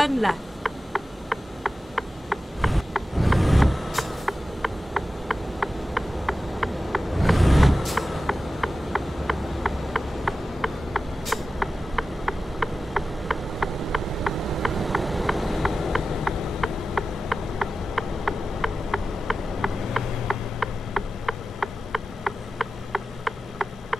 Turn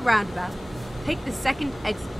the roundabout, take the second exit.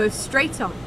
Go straight on.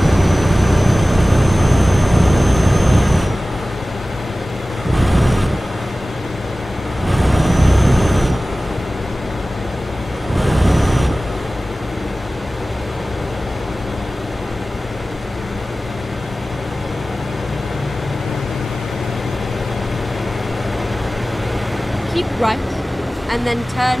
And then turn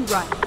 right.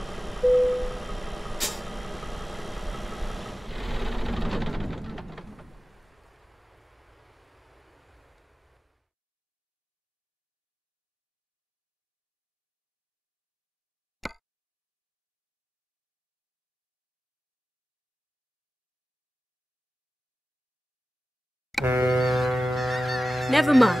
Never mind.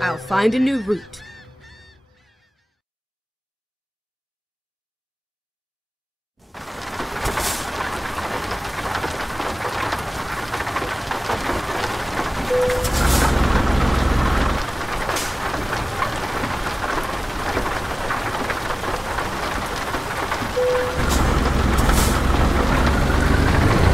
I'll find a new route.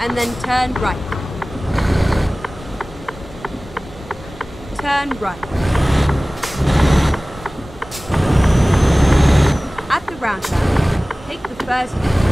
and then turn right. Turn right. At the roundabout, take the first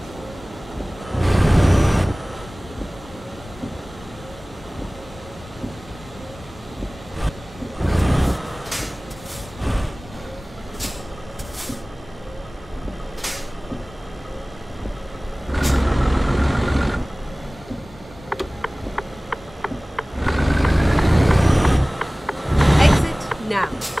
Yeah.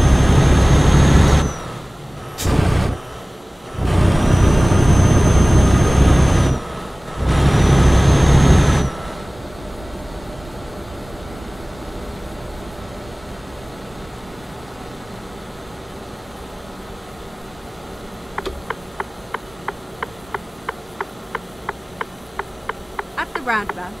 Roundabout.